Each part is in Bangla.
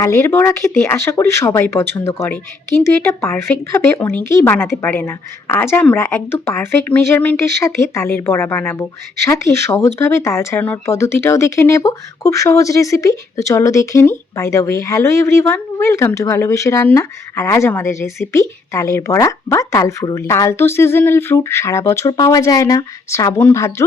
তালের বড়া খেতে আশা করি সবাই পছন্দ করে, কিন্তু এটা পারফেক্টভাবে অনেকেই বানাতে পারে না। আজ আমরা একদম পারফেক্ট মেজারমেন্টের সাথে তালের বড়া বানাবো। সাথে সহজভাবে তাল ছাড়ানোর পদ্ধতিটাও দেখে নেব। খুব সহজ রেসিপি তো চলো দেখে নিই by the way hello everyone welcome to ভালোবেসে রান্না। আর আজ আমাদের রেসিপি তালের বড়া বা তাল ফুরুলি। তাল তো সিজনাল ফ্রুট সারা বছর পাওয়া যায় না। শ্রাবণ ভাদ্র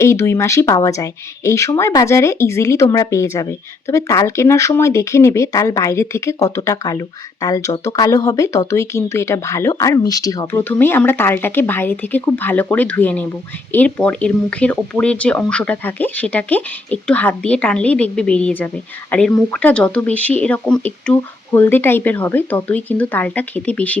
এই দুই মাসই পাওয়া যায়। এই সময় বাজারে ইজিলি তোমরা পেয়ে যাবে। তবে তাল কেনার সময় দেখে নেবে, তাল বাইরে থেকে কতটা কালো। তাল যত কালো হবে, ততই কিন্তু এটা ভালো আর মিষ্টি হবে। প্রথমেই আমরা তালটাকে বাইরে থেকে খুব ভালো করে ধুয়ে নেব। এরপর এর মুখের ওপরের যে অংশটা থাকে, সেটাকে একটু হাত দিয়ে টানলেই দেখবে বেরিয়ে যাবে। আর এর মুখটা যত বেশি এরকম একটু হলদে টাইপের হবে, ততই কিন্তু তালটা খেতে বেশি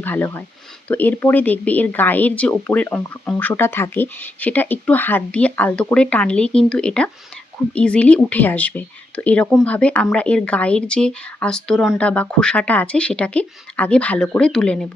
ভালো হয়। তো এরপরে দেখবে এর গায়ের যে ওপরের অংশ, অংশটা থাকে, সেটা একটু হাত দিয়ে আলতো করে টানলেই কিন্তু এটা খুব ইজিলি উঠে আসবে। তো এরকমভাবে আমরা এর গায়ের যে আস্তরণটা বা খোসাটা আছে, সেটাকে আগে ভালো করে তুলে নেব।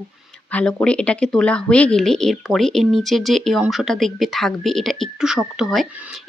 ভালো করে এটাকে তোলা হয়ে গেলে এরপরে এর নিচের যে এই অংশটা দেখবে থাকবে, এটা একটু শক্ত হয়,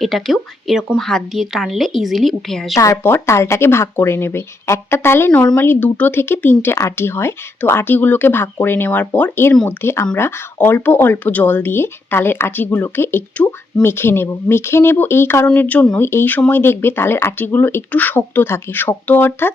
এটাকেও এরকম হাত দিয়ে টানলে ইজিলি উঠে আসবে। তারপর তালটাকে ভাগ করে নেবে। একটা তালে নর্মালি দুটো থেকে তিনটে আটি হয়, তো আটিগুলোকে ভাগ করে নেওয়ার পর এর মধ্যে আমরা অল্প অল্প জল দিয়ে তালের আটিগুলোকে একটু মেখে নেব। মেখে নেব এই কারণের জন্যই এই সময় দেখবে তালের আটিগুলো একটু শক্ত থাকে। শক্ত অর্থাৎ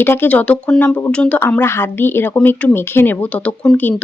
এটাকে যতক্ষণ না পর্যন্ত আমরা হাত দিয়ে এরকম একটু মেখে নেব, ততক্ষণ কিন্তু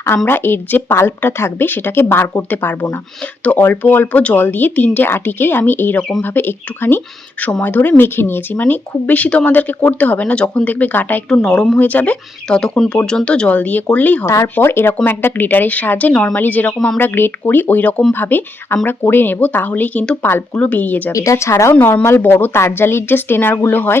আমরা এর যে পাল্পটা থাকবে সেটাকে বার করতে পারব না। তো অল্প অল্প জল দিয়ে তিনটে আটিকেই আমি এই রকমভাবে একটুখানি সময় ধরে মেখে নিয়েছি। মানে খুব বেশি তো আমাদেরকে করতে হবে না। যখন দেখবে গাটা একটু নরম হয়ে যাবে, ততক্ষণ পর্যন্ত জল দিয়ে করলেই হবে। তারপর এরকম একটা গ্রেটারের সাহায্যে নর্মালি যেরকম আমরা গ্রেট করি ওই রকম ভাবে আমরা করে নেব, তাহলেই কিন্তু পাল্পগুলো বেরিয়ে যাবে। এটা ছাড়াও নর্মাল বড় তারজালির যে স্টেনারগুলো হয়,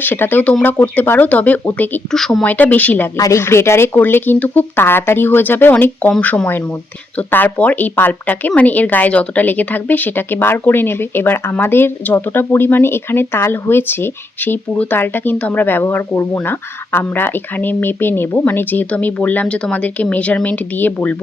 সেটাতেও তোমরা করতে পারো, তবে ওতে একটু সময়টা বেশি লাগে। আর এই গ্রেটারে করলে কিন্তু খুব তাড়াতাড়ি হয়ে যাবে অনেক কম সময়ের মধ্যে। তো তারপর এই পাল্পটাকে মানে এর গায়ে যতটা লেগে থাকবে সেটাকে বার করে নেবে। এবার আমাদের যতটা পরিমাণে এখানে তাল হয়েছে, সেই পুরো তালটা কিন্তু আমরা ব্যবহার করব না। আমরা এখানে মেপে নেব। মানে যেহেতু আমি বললাম যে তোমাদেরকে মেজারমেন্ট দিয়ে বলব,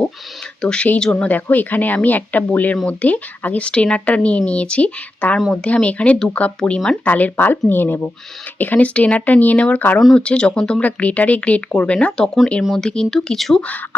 তো সেই জন্য দেখো এখানে আমি একটা বোলের মধ্যে আগে স্ট্রেনারটা নিয়ে নিয়েছি। তার মধ্যে আমি এখানে দু কাপ পরিমাণ তালের পাল্প নিয়ে নেব। এখানে স্ট্রেনারটা নিয়ে নেওয়ার কারণ হচ্ছে, যখন তোমরা গ্রেটারে গ্রেট করবে না, তখন এর মধ্যে কিন্তু কিছু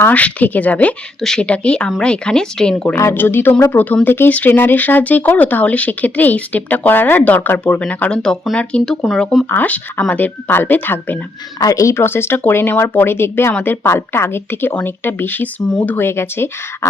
আঁশ থেকে যাবে তো সেটাকেই আমরা এখানে স্ট্রেন করে আর যদি তোমরা প্রথম থেকেই স্ট্রেনারের সাহায্যেই করো তাহলে সেক্ষেত্রে এই স্টেপটা করার আর দরকার পড়বে না কারণ তখন আর কিন্তু কোনো রকম আঁশ আমাদের পাল্পে থাকবে না। আর এই প্রসেসটা করে নেওয়ার পরে দেখবে আমাদের পাল্পটা আগের থেকে অনেকটা বেশি স্মুথ হয়ে গেছে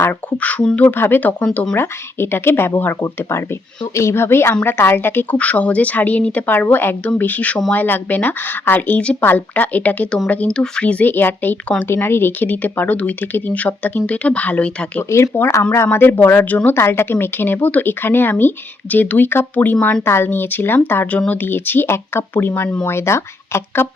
আর খুব সুন্দরভাবে তখন তোমরা এটাকে ব্যবহার করতে পারবে। তো এইভাবেই আমরা তালটাকে খুব সহজে ছাড়িয়ে নিতে পারব একদম বেশি সময় লাগবে না। আর এই যে পাল্পটা এটাকে তোমরা কিন্তু ফ্রিজে এয়ারটাইট কন্টেনারে রেখে দিতে পারো দুই থেকে তিন সপ্তাহ কিন্তু এটা ভালোই থাকে। এরপর আমরা আমাদের বড়ার জন্য তালটাকে মেখে নেব। তো এখানে আমি যে দুই কাপ পরিমাণ তাল নিয়েছিলাম, তার জন্য দিয়েছি এক কাপ পরিমাণ ময়দা, এক কাপ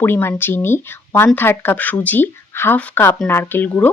পরিমাণ চিনি ওয়ান থার্ড কাপ সুজি হাফ কাপ নারকেল গুঁড়ো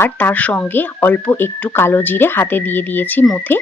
আর তার সঙ্গে অল্প একটু কালো জিরে হাতে দিয়ে দিয়েছি মথে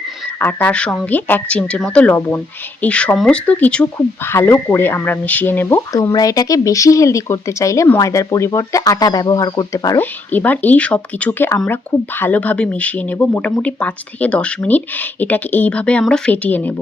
আর তার সঙ্গে এক চিমটে মতো লবণ। এই সমস্ত কিছু খুব ভালো করে আমরা মিশিয়ে নেব। তোমরা এটাকে বেশি হেলদি করতে চাইলে ময়দার পরিবর্তে আটা ব্যবহার করতে পারো। এবার এই সব কিছুকে আমরা খুব ভালোভাবে মিশিয়ে নেব মোটামুটি পাঁচ থেকে দশ মিনিট। এটাকে এইভাবে আমরা ফেটিয়ে নেব।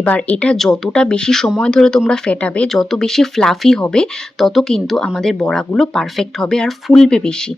এবার এটা যতটা বেশি সময় ধরে তোমরা ফেটাবে, যত বেশি ফ্লাফি হবে, তত কিন্তু আমাদের বড়াগুলো পারফেক্ট হবে আর ফুলবে বেশি।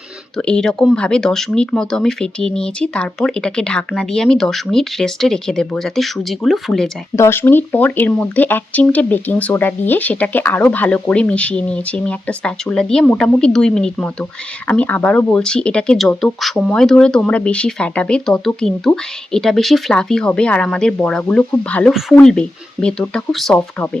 তো এই রকমভাবে দশ মিনিট মতো আমি ফেটিয়ে নিয়েছি, তারপর এটাকে ঢাকনা দিয়ে আমি দশ মিনিট রেস্টে রেখে দেবো যাতে সুজিগুলো ফুলে যায়। দশ মিনিট পর এর মধ্যে এক চিমটে বেকিং সোডা দিয়ে সেটাকে আরও ভালো করে মিশিয়ে নিয়েছি। আমি একটা স্প্যাচুলা দিয়ে মোটামুটি দুই মিনিট মতো। আমি আবারও বলছি, এটাকে যত সময় ধরে তোমরা বেশি ফ্যাটাবে তত কিন্তু এটা বেশি ফ্লাফি হবে আর আমাদের বড়াগুলো খুব ভালো ফুলবে, ভেতরটা খুব সফট হবে।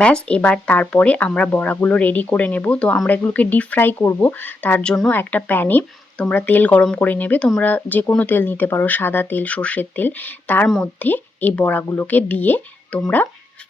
ব্যাস, এবার তারপরে আমরা বড়াগুলো রেডি করে নেব। তো আমরা এগুলোকে ডিপ ফ্রাই করব। তার জন্য একটা প্যানে তোমরা তেল গরম করে নেবে। তোমরা যে কোনো তেল নিতে পারো, সাদা তেল, সর্ষের তেল। তার মধ্যে এই বড়াগুলোকে দিয়ে তোমরা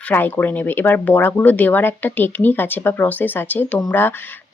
ফ্রাই করে নেবে। এবার বড়াগুলো দেওয়ার একটা টেকনিক আছে বা প্রসেস আছে। তোমরা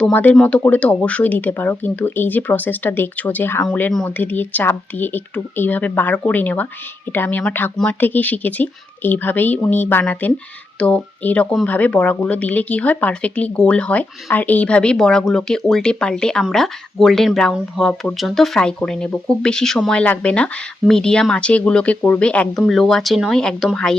তোমাদের মতো করে তো অবশ্যই দিতে পারো, কিন্তু এই যে প্রসেসটা দেখছ যে আঙুলের মধ্যে দিয়ে চাপ দিয়ে একটু এইভাবে বার করে নেওয়া, এটা আমি আমার ঠাকুমার থেকেই শিখেছি, এইভাবেই উনি বানাতেন। তো এইরকমভাবে বড়াগুলো দিলে কি হয়? পারফেক্টলি গোল হয়। আর এইভাবেই বড়াগুলোকে উল্টে পাল্টে আমরা গোল্ডেন ব্রাউন হওয়া পর্যন্ত ফ্রাই করে নেব। খুব বেশি সময় লাগবে না। মিডিয়াম আছে এগুলোকে করবে, একদম লো আছে নয়, একদম হাই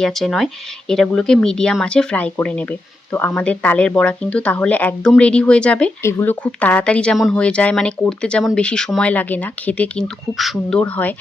আছে নয়। এটাগুলোকে মিডিয়াম আছে ফ্রাই করে নেবে। তো আমাদের তালের বড়া কিন্তু তাহলে একদম রেডি হয়ে যাবে। এগুলো খুব তাড়াতাড়ি যেমন হয়ে যায় মানে করতে যেমন বেশি সময় লাগে না, খেতে কিন্তু খুব সুন্দর হয়।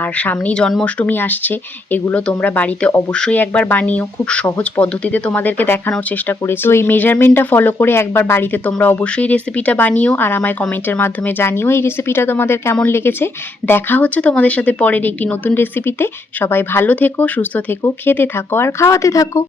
আর সামনেই জন্মাষ্টমী আসছে, এগুলো তোমরা বাড়িতে অবশ্যই একবার বানিও। খুব সহজ পদ্ধতিতে তোমাদেরকে দেখানোর চেষ্টা করেছি। তো এই মেজারমেন্টটা ফলো করে একবার বাড়িতে তোমরা অবশ্যই রেসিপিটা বানিও আর আমায় কমেন্টের মাধ্যমে জানিও এই রেসিপিটা তোমাদের কেমন লেগেছে। দেখা হচ্ছে তোমাদের সাথে পরের একটি নতুন রেসিপিতে সবাই ভালো থেকো, সুস্থ থেকো, খেতে থাকো আর খাওয়াতে থাকো।